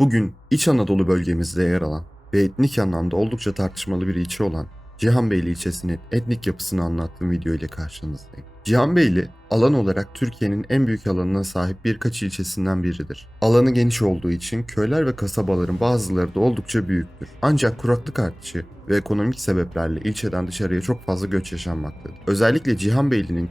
Bugün İç Anadolu bölgemizde yer alan ve etnik anlamda oldukça tartışmalı bir ilçe olan Cihanbeyli ilçesinin etnik yapısını anlattığım video ile karşınızdayım. Cihanbeyli, alan olarak Türkiye'nin en büyük alanına sahip birkaç ilçesinden biridir. Alanı geniş olduğu için köyler ve kasabaların bazıları da oldukça büyüktür. Ancak kuraklık artışı ve ekonomik sebeplerle ilçeden dışarıya çok fazla göç yaşanmaktadır. Özellikle Cihanbeyli'nin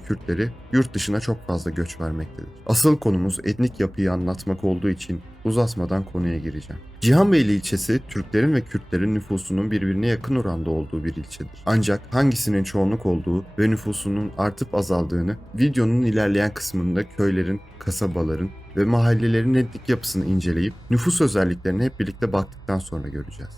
Kürtleri yurt dışına çok fazla göç vermektedir. Asıl konumuz etnik yapıyı anlatmak olduğu için uzatmadan konuya gireceğim. Cihanbeyli ilçesi Türklerin ve Kürtlerin nüfusunun birbirine yakın oranda olduğu bir ilçedir. Ancak hangisinin çoğunluk olduğu ve nüfusunun artıp azaldığını videonun ilerleyen kısmında köylerin, kasabaların ve mahallelerin etnik yapısını inceleyip nüfus özelliklerine hep birlikte baktıktan sonra göreceğiz.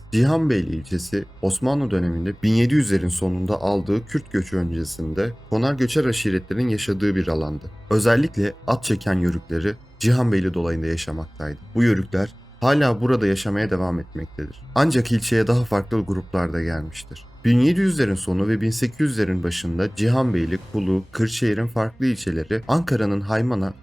Cihanbeyli ilçesi Osmanlı döneminde 1700'lerin sonunda aldığı Kürt göçü öncesinde konar göçer aşiretlerin yaşadığı bir alandı. Özellikle at çeken yörükleri Cihanbeyli dolayında yaşamaktaydı. Bu yörükler hala burada yaşamaya devam etmektedir. Ancak ilçeye daha farklı gruplar da gelmiştir. 1700'lerin sonu ve 1800'lerin başında Cihanbeyli, Kulu, Kırşehir'in farklı ilçeleri, Ankara'nın Haymana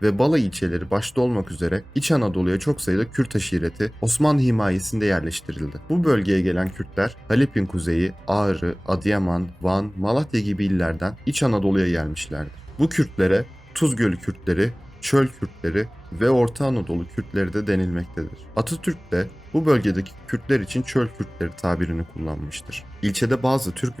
ve Bala ilçeleri başta olmak üzere İç Anadolu'ya çok sayıda Kürt aşireti Osmanlı himayesinde yerleştirildi. Bu bölgeye gelen Kürtler Halep'in kuzeyi, Ağrı, Adıyaman, Van, Malatya gibi illerden İç Anadolu'ya gelmişlerdir. Bu Kürtlere Tuz Gölü Kürtleri, Çöl Kürtleri ve Orta Anadolu Kürtleri de denilmektedir. Atatürk de bu bölgedeki Kürtler için Çöl Kürtleri tabirini kullanmıştır. İlçede bazı Türk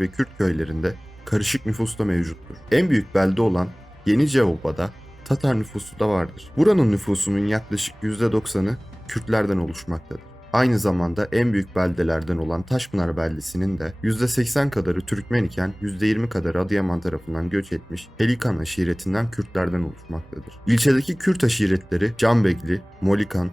ve Kürt köylerinde karışık nüfus da mevcuttur. En büyük belde olan Yeniceoba'da Tatar nüfusu da vardır. Buranın nüfusunun yaklaşık %90'ı Kürtlerden oluşmaktadır. Aynı zamanda en büyük beldelerden olan Taşpınar beldesinin de %80 kadarı Türkmen iken %20 kadarı Adıyaman tarafından göç etmiş Helikan aşiretinden Kürtlerden oluşmaktadır. İlçedeki Kürt aşiretleri Canbegli, Molikan,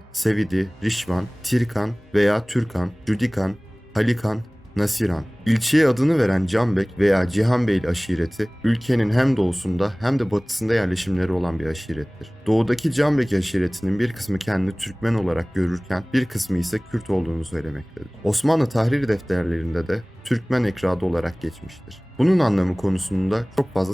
Sevidi, Rişvan, Tirkan veya Türkan, Judikan, Halikan, Nasiran. İlçeye adını veren Canbek veya Cihanbeyli aşireti ülkenin hem doğusunda hem de batısında yerleşimleri olan bir aşirettir. Doğudaki Canbek aşiretinin bir kısmı kendini Türkmen olarak görürken bir kısmı ise Kürt olduğunu söylemektedir. Osmanlı tahrir defterlerinde de Türkmen ekradı olarak geçmiştir. Bunun anlamı konusunda çok fazla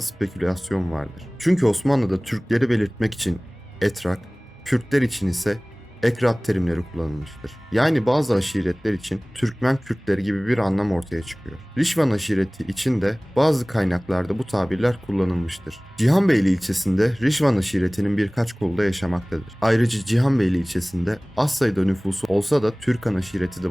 spekülasyon vardır. Çünkü Osmanlı'da Türkleri belirtmek için etrak, Kürtler için ise ekrat terimleri kullanılmıştır. Yani bazı aşiretler için Türkmen Kürtleri gibi bir anlam ortaya çıkıyor. Rişvan aşireti için de bazı kaynaklarda bu tabirler kullanılmıştır. Cihanbeyli ilçesinde Rişvan aşiretinin birkaç kolu da yaşamaktadır. Ayrıca Cihanbeyli ilçesinde az sayıda nüfusu olsa da Türkan aşireti de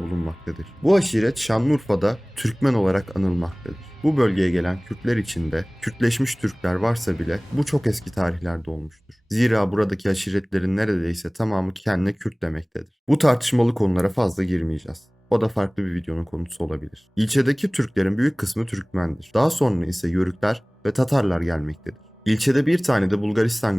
bulunmaktadır. Bu aşiret Şanlıurfa'da Türkmen olarak anılmaktadır. Bu bölgeye gelen Kürtler içinde Kürtleşmiş Türkler varsa bile bu çok eski tarihlerde olmuştur. Zira buradaki aşiretlerin neredeyse tamamı kendine Kürt demektedir. Bu tartışmalı konulara fazla girmeyeceğiz. O da farklı bir videonun konusu olabilir. İlçedeki Türklerin büyük kısmı Türkmendir. Daha sonra ise Yörükler ve Tatarlar gelmektedir. İlçede bir tane de Bulgaristan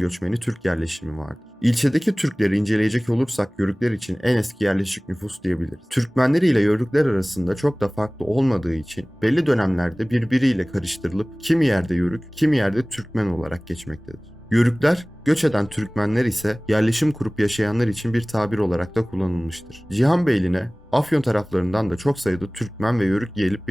göçmeni Türk yerleşimi vardır. İlçedeki Türkleri inceleyecek olursak Yörükler için en eski yerleşik nüfus diyebiliriz. Türkmenleri ile Yörükler arasında çok da farklı olmadığı için belli dönemlerde birbiriyle karıştırılıp kimi yerde Yörük, kimi yerde Türkmen olarak geçmektedir. Yörükler, göç eden Türkmenler ise yerleşim kurup yaşayanlar için bir tabir olarak da kullanılmıştır. Cihanbeyli'ne Afyon taraflarından da çok sayıda Türkmen ve Yörük gelip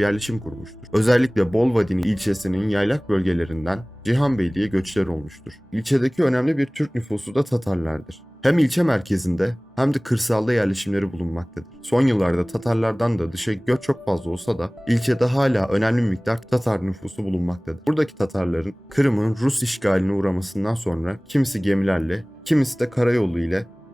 yerleşim kurmuştur. Özellikle Bolvadini ilçesinin yaylak bölgelerinden Cihanbeyli'ye göçler olmuştur. İlçedeki önemli bir Türk nüfusu da Tatarlardır. Hem ilçe merkezinde hem de kırsalda yerleşimleri bulunmaktadır. Son yıllarda Tatarlardan da dışa göç çok fazla olsa da ilçede hala önemli miktar Tatar nüfusu bulunmaktadır. Buradaki Tatarların Kırım'ın Rus işgaline uğramasından sonra kimisi gemilerle, kimisi de karayolu ile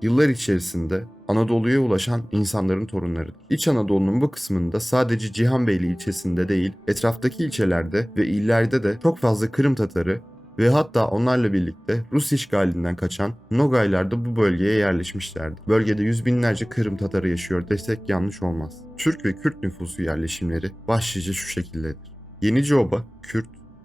yıllar içerisinde Anadolu'ya ulaşan insanların torunlarıdır. İç Anadolu'nun bu kısmında sadece Cihanbeyli ilçesinde değil, etraftaki ilçelerde ve illerde de çok fazla Kırım Tatarı ve hatta onlarla birlikte Rus işgalinden kaçan Nogaylar da bu bölgeye yerleşmişlerdi. Bölgede yüz binlerce Kırım Tatarı yaşıyor desek yanlış olmaz. Türk ve Kürt nüfusu yerleşimleri başlıca şu şekildedir. Yeniceoba, Kürt,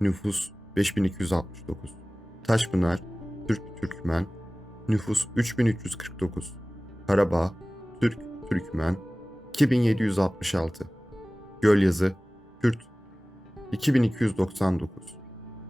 nüfus 5269. Taşpınar, Türk, Türkmen, nüfus 3349. Karabağ, Türk, Türkmen, 2766. Gölyazı, Kürt, 2299.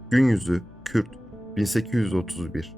Günyüzü, Kürt, 1831.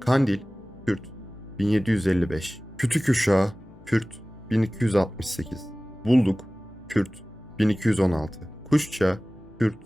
Kandil, Kürt, 1755. Kütük Uşağı, Kürt, 1268. Bulduk, Kürt, 1216. Kuşça, Kürt,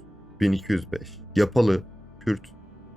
1205. Yapalı, Kürt,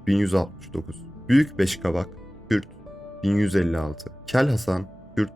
1169. Büyük Beşkavak, Kürt, 1156. Kel Hasan, Kürt,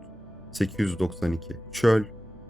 892. Çöl,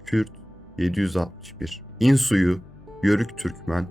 Kürt 761. İnsuyu, Yörük Türkmen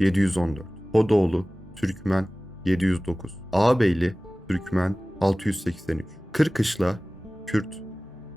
714. Hodoğlu, Türkmen 709. Ağabeyli, Türkmen 683. Kırkışla, Kürt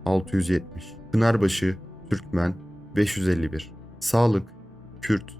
670. Pınarbaşı, Türkmen 551. Sağlık, Kürt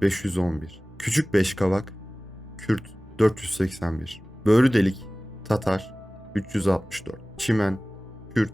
511. Küçük Beşkavak, Kürt 481. Böğrüdelik, Tatar 364. Çimen, Kürt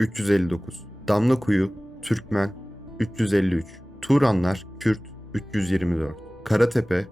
359. Damlakuyu, Türkmen 353. Turanlar, Kürt 324. Karatepe,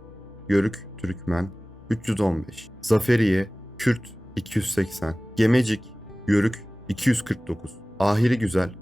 Yörük, Türkmen 315. Zaferiye, Kürt 280. Gemecik, Yörük 249. Ahiri Güzel,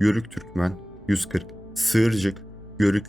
Yörük Türkmen 140. Sığırcık, Yörük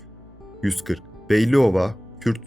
140. Beyliova, Kürt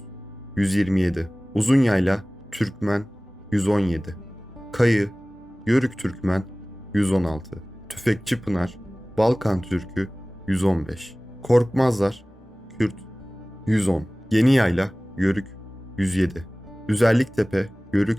127. Uzunyayla, Türkmen 117. Kayı, Yörük Türkmen 116. Tüfekçi Pınar, Balkan Türkü 115. Korkmazlar, Kürt 110. Yeni Yayla, Yörük 107. Üzerliktepe, Yörük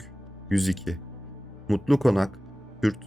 102. Mutlu Konak, Kürt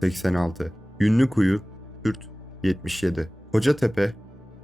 86. Yünlükuyu, Kürt 77. Kocatepe,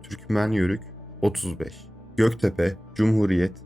Türkmen Yörük 35. Göktepe, Cumhuriyet,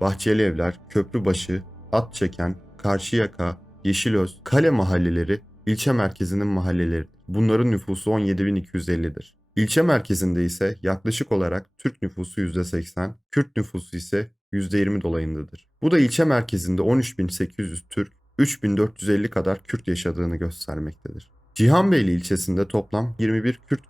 Bahçeli Evler, Köprübaşı, Atçeken, Karşıyaka, Yeşilöz, Kale mahalleleri ilçe merkezinin mahalleleri. Bunların nüfusu 17.250'dir. İlçe merkezinde ise yaklaşık olarak Türk nüfusu %80, Kürt nüfusu ise %20 dolayındadır. Bu da ilçe merkezinde 13.800 Türk, 3.450 kadar Kürt yaşadığını göstermektedir. Cihanbeyli ilçesinde toplam 21 Kürt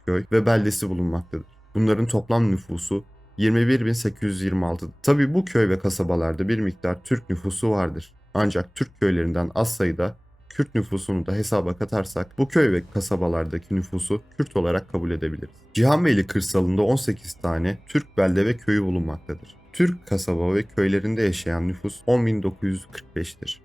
köy ve beldesi bulunmaktadır. Bunların toplam nüfusu 21.826. Tabi bu köy ve kasabalarda bir miktar Türk nüfusu vardır. Ancak Türk köylerinden az sayıda Kürt nüfusunu da hesaba katarsak bu köy ve kasabalardaki nüfusu Kürt olarak kabul edebiliriz. Cihanbeyli kırsalında 18 tane Türk belde ve köyü bulunmaktadır. Türk kasaba ve köylerinde yaşayan nüfus 10.945'tir.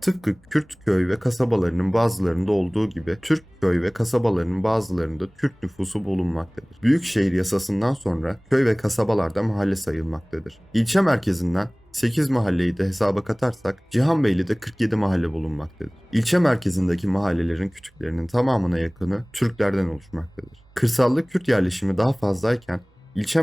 Tıpkı Kürt köy ve kasabalarının bazılarında olduğu gibi Türk köy ve kasabalarının bazılarında Türk nüfusu bulunmaktadır. Büyükşehir yasasından sonra köy ve kasabalarda mahalle sayılmaktadır. İlçe merkezinden 8 mahalleyi de hesaba katarsak Cihanbeyli'de 47 mahalle bulunmaktadır. İlçe merkezindeki mahallelerin kütüklerinin tamamına yakını Türklerden oluşmaktadır. Kırsalda Kürt yerleşimi daha fazlayken ilçe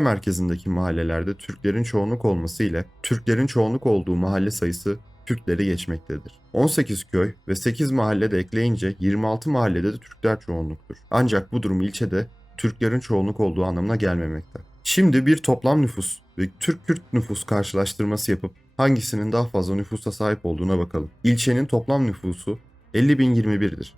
merkezindeki mahallelerde Türklerin çoğunluk olması ile Türklerin çoğunluk olduğu mahalle sayısı Türkleri geçmektedir. 18 köy ve 8 mahalle de ekleyince 26 mahallede de Türkler çoğunluktur. Ancak bu durum ilçede Türklerin çoğunluk olduğu anlamına gelmemekte. Şimdi bir toplam nüfus ve Türk-Kürt nüfus karşılaştırması yapıp hangisinin daha fazla nüfusa sahip olduğuna bakalım. İlçenin toplam nüfusu 50.021'dir.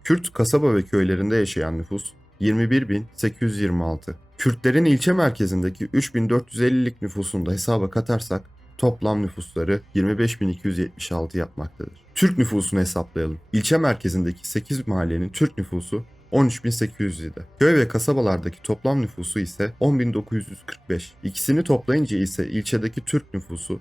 Kürt kasaba ve köylerinde yaşayan nüfus 21.826. Kürtlerin ilçe merkezindeki 3.450'lik nüfusunu da hesaba katarsak toplam nüfusları 25.276 yapmaktadır. Türk nüfusunu hesaplayalım. İlçe merkezindeki 8 mahallenin Türk nüfusu 13.807. Köy ve kasabalardaki toplam nüfusu ise 10.945. İkisini toplayınca ise ilçedeki Türk nüfusu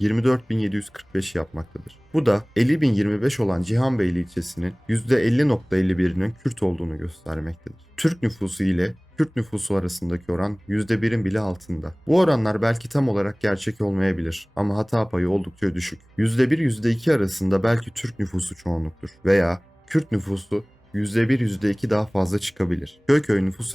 24.745 yapmaktadır. Bu da 50.025 olan Cihanbeyli ilçesinin %50.51'inin Kürt olduğunu göstermektedir. Türk nüfusu ile Kürt nüfusu arasındaki oran %1'in bile altında. Bu oranlar belki tam olarak gerçek olmayabilir ama hata payı oldukça düşük. %1-%2 arasında belki Türk nüfusu çoğunluktur veya Kürt nüfusu %1 %2 daha fazla çıkabilir. Köy köy nüfus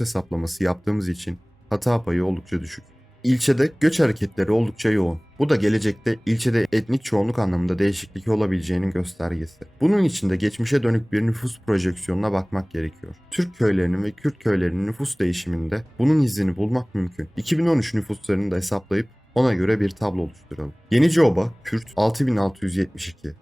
hesaplaması yaptığımız için hata payı oldukça düşük. İlçede göç hareketleri oldukça yoğun. Bu da gelecekte ilçede etnik çoğunluk anlamında değişiklik olabileceğinin göstergesi. Bunun için de geçmişe dönük bir nüfus projeksiyonuna bakmak gerekiyor. Türk köylerinin ve Kürt köylerinin nüfus değişiminde bunun izini bulmak mümkün. 2013 nüfuslarını da hesaplayıp ona göre bir tablo oluşturalım. Yeniceoba, Kürt 6672,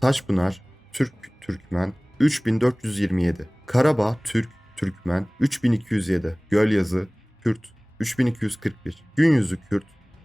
Taşpınar, Türk, Türkmen 3427. Karabağ, Türk, Türkmen 3207. Gölyazı, Kürt 3241. Günyüzü Kürt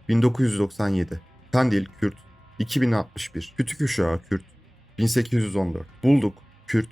1997. Kandil Kürt 2061. Kütüküşağı Kürt 1814. Bulduk Kürt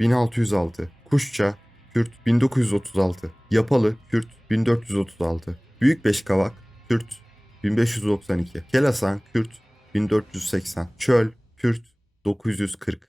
1606. Kuşça Kürt 1936. Yapalı Kürt 1436. Büyük Beşkavak Kürt 1592. Kelasan Kürt 1480. Çöl Kürt 940.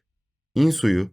İnsuyu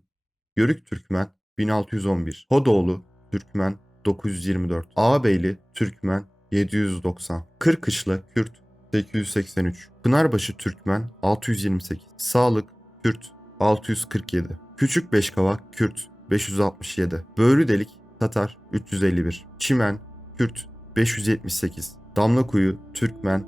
Yörük Türkmen 1611. Hodoğlu Türkmen 924. Ağabeyli Türkmen 790. Kırkışla Kürt 883. Pınarbaşı Türkmen 628. Sağlık Kürt 647. Küçük Beşkavak Kürt 567. Böğrü Delik Tatar 351, Çimen, Kürt 578, Damlakuyu, Türkmen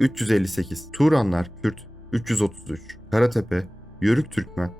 358, Turanlar, Kürt 333, Karatepe, Yörük Türkmen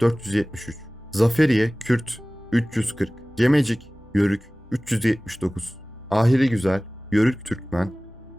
473, Zaferiye, Kürt 340, Gemecik, Yörük 379, Ahiri Güzel, Yörük Türkmen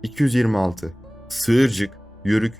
226, Sığırcık, Yörük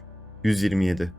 127,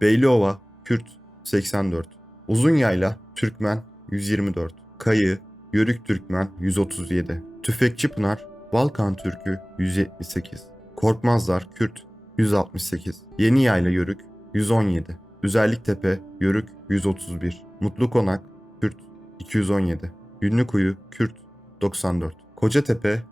Beyliova, Kürt 84, Uzunyayla, Türkmen 124, Kayı, Yörük Türkmen 137, Tüfekçi Pınar, Balkan Türkü 178, Korkmazlar, Kürt 168, Yeni Yayla Yörük 117, Güzelliktepe, Yörük 131, Mutlu Konak, Kürt 217, Ünlükuyu, Kürt 94, Kocatepe,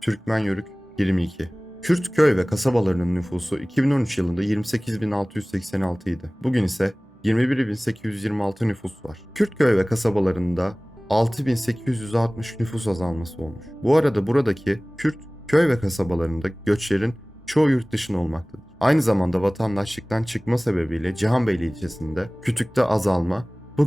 Türkmen Yörük 22. Kürt köy ve kasabalarının nüfusu 2013 yılında 28.686 idi. Bugün ise 21.826 nüfus var. Kürt köy ve kasabalarında 6.860 nüfus azalması olmuş. Bu arada buradaki Kürt köy ve kasabalarında göçlerin çoğu yurt dışına olmaktadır. Aynı zamanda vatandaşlıktan çıkma sebebiyle Cihanbeyli ilçesinde kütükte azalma bu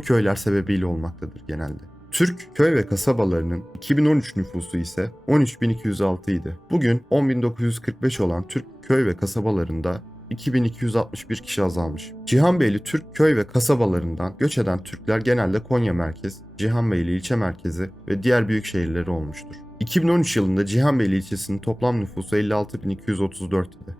köyler sebebiyle olmaktadır genelde. Türk köy ve kasabalarının 2013 nüfusu ise 13.206 idi. Bugün 10.945 olan Türk köy ve kasabalarında 2261 kişi azalmış. Cihanbeyli Türk köy ve kasabalarından göç eden Türkler genelde Konya merkez, Cihanbeyli ilçe merkezi ve diğer büyük şehirleri olmuştur. 2013 yılında Cihanbeyli ilçesinin toplam nüfusu 56.234 idi.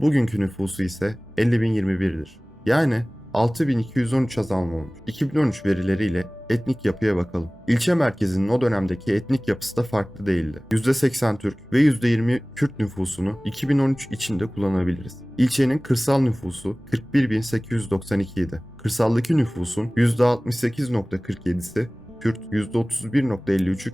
Bugünkü nüfusu ise 50.021'dir. Yani 6213 azalma olmuş. 2013 verileriyle etnik yapıya bakalım. İlçe merkezinin o dönemdeki etnik yapısı da farklı değildi. %80 Türk ve %20 Kürt nüfusunu 2013 içinde kullanabiliriz. İlçenin kırsal nüfusu 41.892 idi. Kırsaldaki nüfusun %68.47'si Kürt, %31.53'ü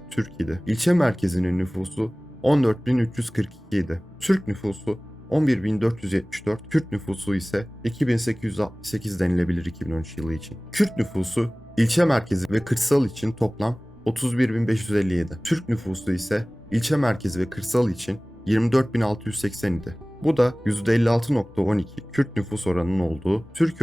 Türk idi. İlçe merkezinin nüfusu 14.342 idi. Türk nüfusu 11.474, Kürt nüfusu ise 2868 denilebilir 2013 yılı için. Kürt nüfusu ilçe merkezi ve kırsal için toplam 31.557. Türk nüfusu ise ilçe merkezi ve kırsal için 24.680 idi. Bu da %56.12 Kürt nüfus oranının olduğu, Türk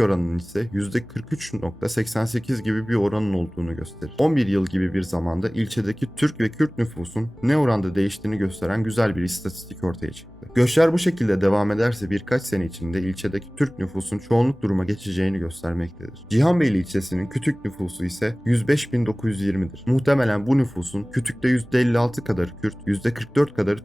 oranının ise %43.88 gibi bir oranın olduğunu gösterir. 11 yıl gibi bir zamanda ilçedeki Türk ve Kürt nüfusun ne oranda değiştiğini gösteren güzel bir istatistik ortaya çıktı. Göçler bu şekilde devam ederse birkaç sene içinde ilçedeki Türk nüfusun çoğunluk duruma geçeceğini göstermektedir. Cihanbeyli ilçesinin kütük nüfusu ise 105.920'dir. Muhtemelen bu nüfusun kütükte %56 kadarı Kürt, %44 kadarı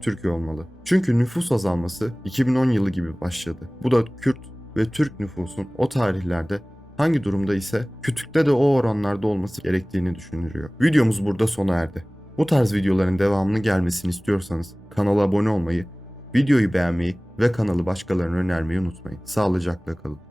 Türk olmalı. Çünkü nüfus azalması 2010 yılı gibi başladı. Bu da Kürt ve Türk nüfusun o tarihlerde hangi durumda ise kütükte de o oranlarda olması gerektiğini düşünülüyor. Videomuz burada sona erdi. Bu tarz videoların devamını gelmesini istiyorsanız kanala abone olmayı, videoyu beğenmeyi ve kanalı başkalarına önermeyi unutmayın. Sağlıcakla kalın.